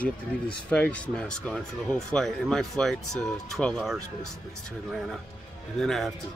You have to leave this face mask on for the whole flight. And my flight's uh, 12 hours basically to Atlanta. And then I have to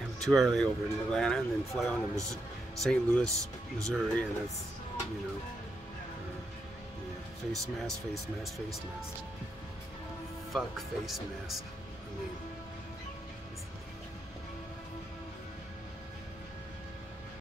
have a two hour layover in Atlanta and then fly on to St. Louis, Missouri. And that's, you know, uh, yeah, face mask, face mask, face mask. Fuck face mask.